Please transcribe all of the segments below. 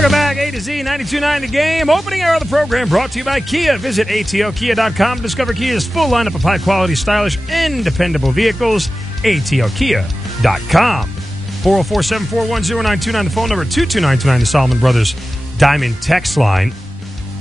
Welcome back, A to Z 92.9 The Game. Opening hour of the program brought to you by Kia. Visit ATLKia.com to discover Kia's full lineup of high-quality, stylish, and dependable vehicles. ATLKia.com. 404-741-0929, the phone number 22929, the Solomon Brothers Diamond text line.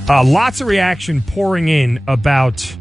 Uh, lots of reaction pouring in about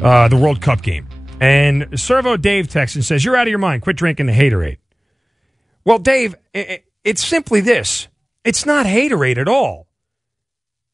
uh, the World Cup game. And Servo Dave texts and says, You're out of your mind. Quit drinking the haterade. Well, Dave, it's simply this it's not haterade at all.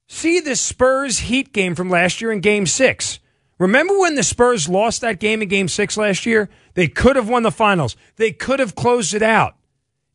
See the Spurs Heat game from last year in game six. Remember when the Spurs lost that game in game six last year? They could have won the finals, they could have closed it out.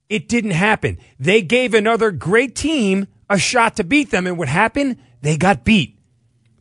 It didn't happen. They gave another great team a shot to beat them, and what happened? They got beat.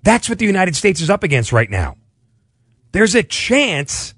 That's what the United States is up against right now. There's a chance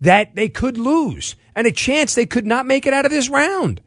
that they could lose and a chance they could not make it out of this round.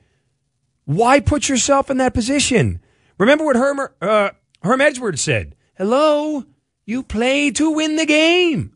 Why put yourself in that position? Remember what Herm, uh, Herm Edwards said. Hello, you play to win the game.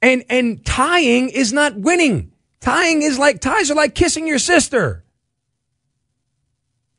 And, and tying is not winning. Tying is like, ties are like kissing your sister.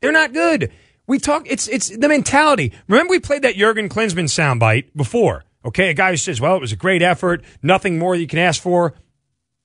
They're not good. We talk, it's, it's the mentality. Remember we played that Jurgen Klinsmann soundbite before. Okay. A guy who says, well, it was a great effort. Nothing more you can ask for.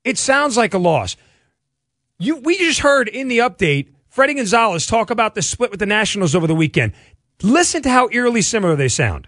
It sounds like a loss. You, we just heard in the update Fredi Gonzalez talk about the split with the Nationals over the weekend. Listen to how eerily similar they sound.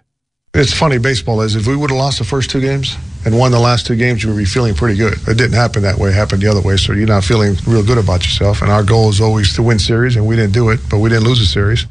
It's funny, baseball is. If we would have lost the first two games and won the last two games, you would be feeling pretty good. It didn't happen that way. It happened the other way. So you're not feeling real good about yourself. And our goal is always to win series, and we didn't do it, but we didn't lose a series.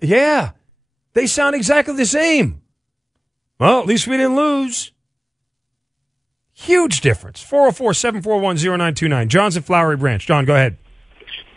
Yeah. They sound exactly the same. Well, at least we didn't lose. Huge difference. 404 741 0929. John's at Flowery Branch. John, go ahead.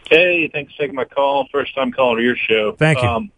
Hey, thanks for taking my call. First time calling to your show. Thank you. Um,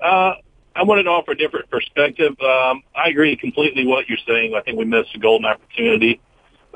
uh, I wanted to offer a different perspective. Um, I agree completely what you're saying. I think we missed a golden opportunity.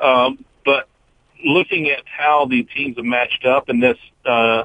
Um, but looking at how the teams have matched up in this uh,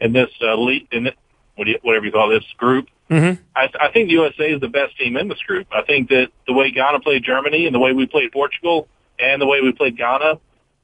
in this uh, league, in this, whatever you call this group, mm-hmm. I, I think the USA is the best team in this group. I think that the way Ghana played Germany and the way we played Portugal and the way we played Ghana,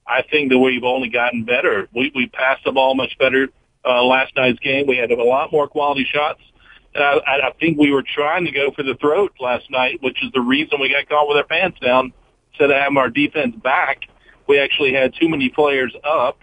I think that we've only gotten better. We we passed the ball much better uh, last night's game. We had a lot more quality shots. And I, I think we were trying to go for the throat last night, which is the reason we got caught with our pants down. Instead of having our defense back, we actually had too many players up,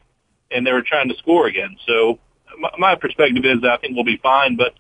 and they were trying to score again. So my, my perspective is I think we'll be fine. But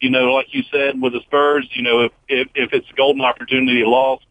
you know, like you said with the Spurs, you know, if if, if it's a golden opportunity lost,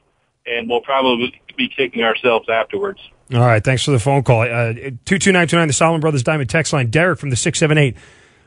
and we'll probably be kicking ourselves afterwards. All right, thanks for the phone call. Uh, two two nine two nine, the Solomon Brothers Diamond text line. Derek from the six seven eight.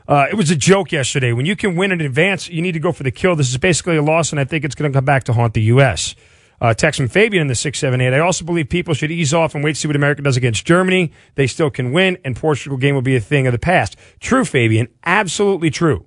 Uh, it was a joke yesterday. When you can win in advance, you need to go for the kill. This is basically a loss, and I think it's going to come back to haunt the U.S. Uh, Tex and Fabian in the 678. I also believe people should ease off and wait to see what America does against Germany. They still can win, and Portugal game will be a thing of the past. True, Fabian. Absolutely true.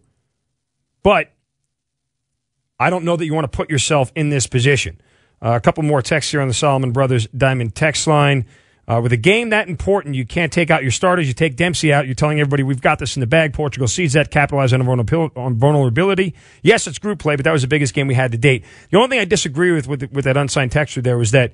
But I don't know that you want to put yourself in this position. Uh, a couple more texts here on the Solomon Brothers Diamond text line. Uh, with a game that important, you can't take out your starters. You take Dempsey out. You're telling everybody we've got this in the bag. Portugal sees that, capitalize on vulnerability. Yes, it's group play, but that was the biggest game we had to date. The only thing I disagree with with, with that unsigned texture there was that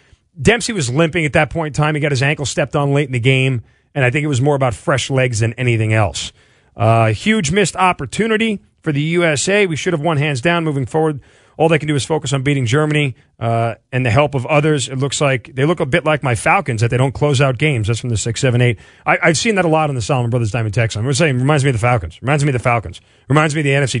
Dempsey was limping at that point in time. He got his ankle stepped on late in the game, and I think it was more about fresh legs than anything else. Uh, huge missed opportunity for the USA. We should have won hands down moving forward all they can do is focus on beating Germany uh, and the help of others. It looks like they look a bit like my Falcons that they don't close out games. That's from the six, seven, eight. I, have seen that a lot on the Solomon Brothers Diamond Text. I'm saying reminds me of the Falcons. Reminds me of the Falcons. Reminds me of the NFC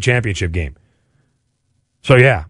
Championship game. So yeah,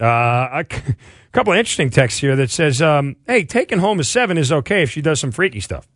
uh, a couple of interesting texts here that says, um, "Hey, taking home a seven is okay if she does some freaky stuff."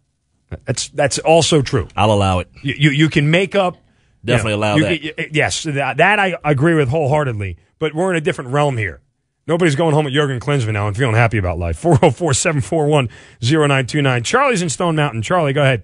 That's that's also true. I'll allow it. You you, you can make up. Definitely you know, allow you, that. Yes, that, that I agree with wholeheartedly but we're in a different realm here. Nobody's going home at Jurgen Klinsmann now and feeling happy about life. 404 741 0929. Charlie's in Stone Mountain. Charlie, go ahead.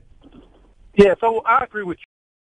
Yeah, so I agree with